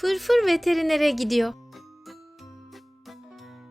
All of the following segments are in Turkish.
Fırfır veterinere gidiyor.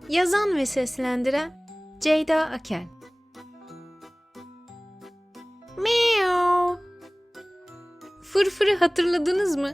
Yazan ve seslendiren Ceyda Akel. Meow. Fırfırı hatırladınız mı?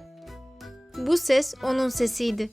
Bu ses onun sesiydi.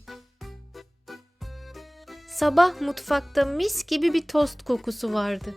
Sabah mutfakta mis gibi bir tost kokusu vardı.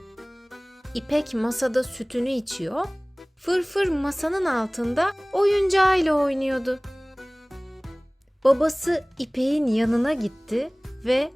İpek masada sütünü içiyor, Fırfır masanın altında oyuncağıyla oynuyordu. Babası İpek'in yanına gitti ve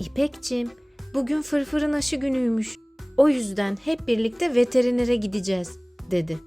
İpekçim bugün Fırfır'ın aşı günüymüş. O yüzden hep birlikte veterinere gideceğiz dedi.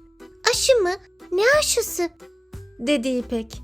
Aşı mı? Ne aşısı? Dedi İpek.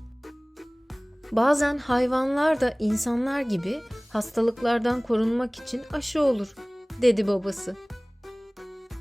Bazen hayvanlar da insanlar gibi hastalıklardan korunmak için aşı olur dedi babası.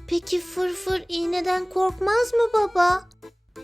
Peki fırfır iğneden korkmaz mı baba?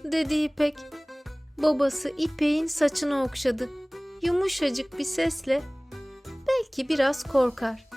dedi İpek. Babası İpek'in saçını okşadı. Yumuşacık bir sesle belki biraz korkar.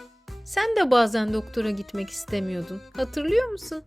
Sen de bazen doktora gitmek istemiyordun. Hatırlıyor musun?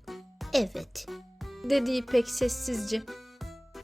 Evet. dedi İpek sessizce.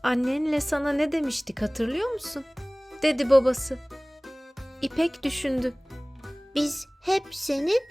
Annenle sana ne demiştik hatırlıyor musun? dedi babası. İpek düşündü. Biz hep senin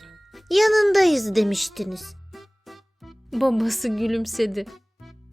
yanındayız demiştiniz. Babası gülümsedi.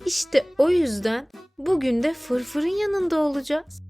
İşte o yüzden bugün de Fırfır'ın yanında olacağız.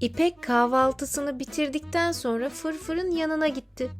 İpek kahvaltısını bitirdikten sonra Fırfır'ın yanına gitti.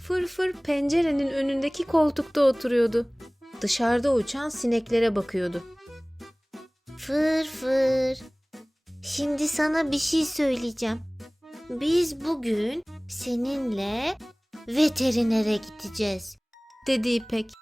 Fırfır pencerenin önündeki koltukta oturuyordu. Dışarıda uçan sineklere bakıyordu. Fırfır. Şimdi sana bir şey söyleyeceğim. Biz bugün seninle veterinere gideceğiz. Dedi İpek.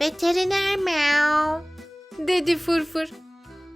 Veteriner meow. Dedi Fırfır.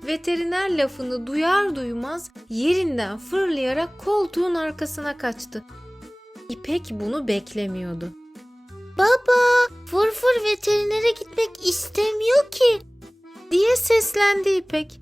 Veteriner lafını duyar duymaz yerinden fırlayarak koltuğun arkasına kaçtı. İpek bunu beklemiyordu. Baba, fırfır veterinere gitmek istemiyor ki. diye seslendi İpek.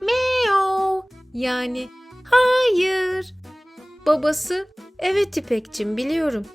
Meow yani hayır. Babası evet İpekçim biliyorum.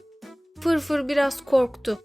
Fırfır biraz korktu.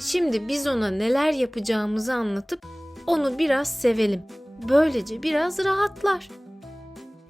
Şimdi biz ona neler yapacağımızı anlatıp onu biraz sevelim. Böylece biraz rahatlar.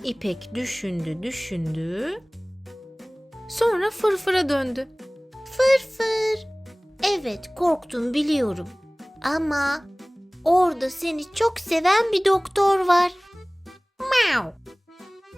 İpek düşündü düşündü. Sonra Fırfır'a döndü. Fırfır. Evet, korktum biliyorum. Ama orada seni çok seven bir doktor var. Meow.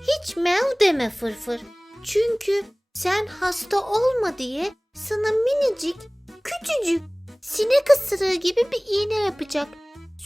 Hiç meow deme Fırfır. Çünkü sen hasta olma diye sana minicik, küçücük, sinek ısırığı gibi bir iğne yapacak.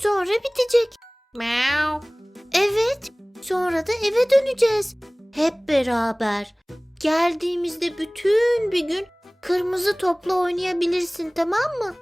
Sonra bitecek. Meow. Evet, sonra da eve döneceğiz. Hep beraber. Geldiğimizde bütün bir gün kırmızı topla oynayabilirsin tamam mı?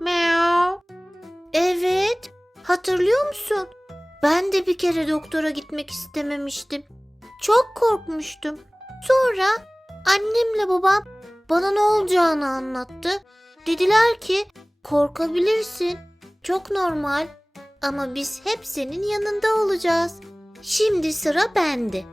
Meow. Evet. Hatırlıyor musun? Ben de bir kere doktora gitmek istememiştim. Çok korkmuştum. Sonra annemle babam bana ne olacağını anlattı. Dediler ki korkabilirsin. Çok normal. Ama biz hep senin yanında olacağız. Şimdi sıra bende.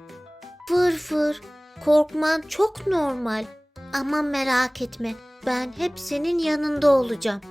Fır fır. Korkman çok normal. Ama merak etme. Ben hep senin yanında olacağım.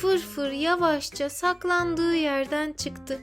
Fırfır yavaşça saklandığı yerden çıktı.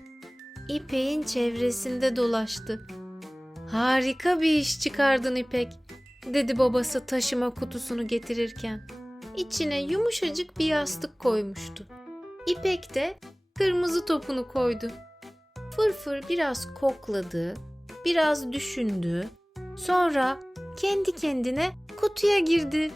İpek'in çevresinde dolaştı. Harika bir iş çıkardın İpek, dedi babası taşıma kutusunu getirirken. İçine yumuşacık bir yastık koymuştu. İpek de kırmızı topunu koydu. Fırfır biraz kokladı, biraz düşündü. Sonra kendi kendine kutuya girdi.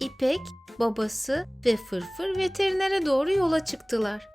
İpek, babası ve Fırfır veterinere doğru yola çıktılar.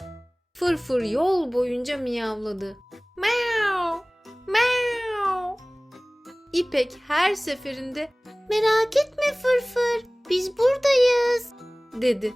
Fırfır yol boyunca miyavladı. Meow, meow. İpek her seferinde Merak etme Fırfır. Biz buradayız. dedi.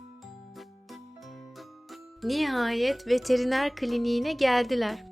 Nihayet veteriner kliniğine geldiler.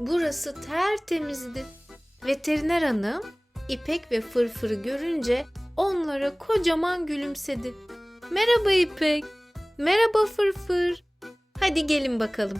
Burası tertemizdi. Veteriner hanım İpek ve Fırfır'ı görünce onlara kocaman gülümsedi. Merhaba İpek. Merhaba Fırfır. Hadi gelin bakalım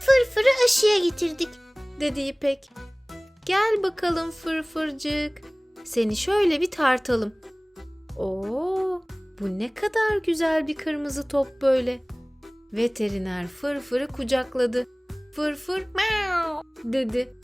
Fırfırı aşıya getirdik. dedi İpek. Gel bakalım Fırfırcık. Seni şöyle bir tartalım. Bu ne kadar güzel bir kırmızı top böyle. Veteriner Fırfır'ı kucakladı. Fırfır meow dedi.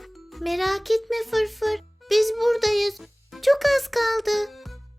Merak etme Fırfır. Biz buradayız. Çok az kaldı.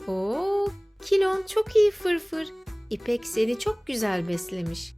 Oo, kilon çok iyi Fırfır. İpek seni çok güzel beslemiş.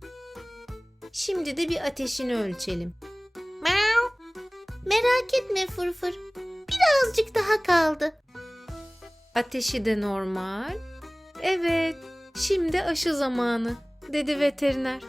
Şimdi de bir ateşini ölçelim. Meow. Merak etme Fırfır. Birazcık daha kaldı. Ateşi de normal. Evet, şimdi aşı zamanı, dedi veteriner.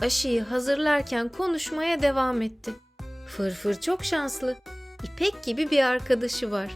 Aşıyı hazırlarken konuşmaya devam etti. Fırfır çok şanslı. İpek gibi bir arkadaşı var.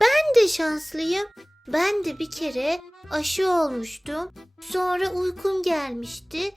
Ben de şanslıyım. Ben de bir kere aşı olmuştum. Sonra uykum gelmişti.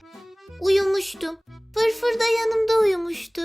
Uyumuştum. Fırfır da yanımda uyumuştu.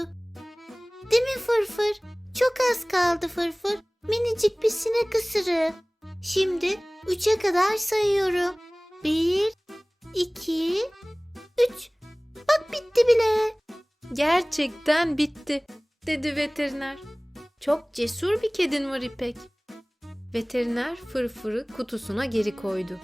Değil mi Fırfır? Çok az kaldı Fırfır. Minicik bir sinek ısırığı. Şimdi üçe kadar sayıyorum. Bir, iki, üç. Bak bitti bile. Gerçekten bitti, dedi veteriner. Çok cesur bir kedin var İpek. Veteriner fırfırı kutusuna geri koydu.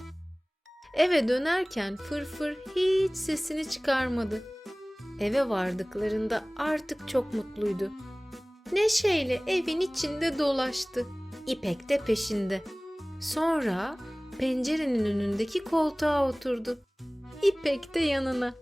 Eve dönerken fırfır hiç sesini çıkarmadı. Eve vardıklarında artık çok mutluydu. Neşeyle evin içinde dolaştı. İpek de peşinde. Sonra pencerenin önündeki koltuğa oturdu. İpek de yanına.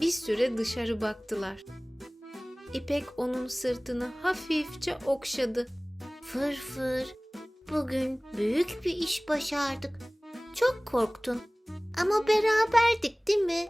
Bir süre dışarı baktılar. İpek onun sırtını hafifçe okşadı. Fırfır, bugün büyük bir iş başardık. Çok korktun ama beraberdik değil mi?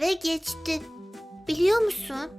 Ve geçti. Biliyor musun?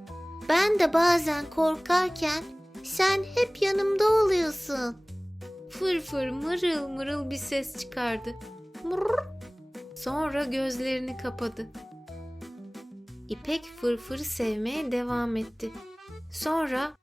Ben de bazen korkarken sen hep yanımda oluyorsun. Fırfır mırıl mırıl bir ses çıkardı. Mırr. Sonra gözlerini kapadı. İpek fırfırı sevmeye devam etti. Sonra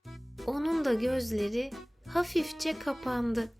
onun da gözleri hafifçe kapandı.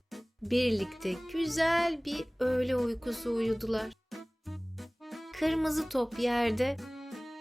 Birlikte güzel bir öğle uykusu uyudular. Kırmızı top yerde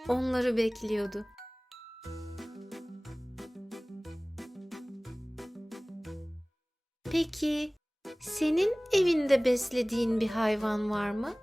onları bekliyordu. Peki senin evinde beslediğin bir hayvan var mı?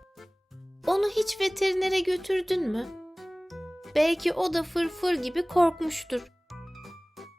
Onu hiç veterinere götürdün mü? Belki o da fırfır gibi korkmuştur.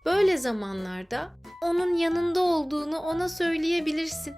Böyle zamanlarda onun yanında olduğunu ona söyleyebilirsin.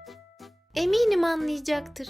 Eminim anlayacaktır.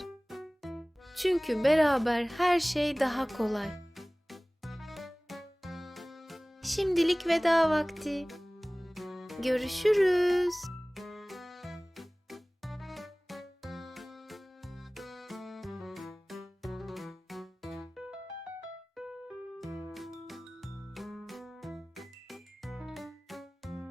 Çünkü beraber her şey daha kolay. Şimdilik veda vakti. Görüşürüz.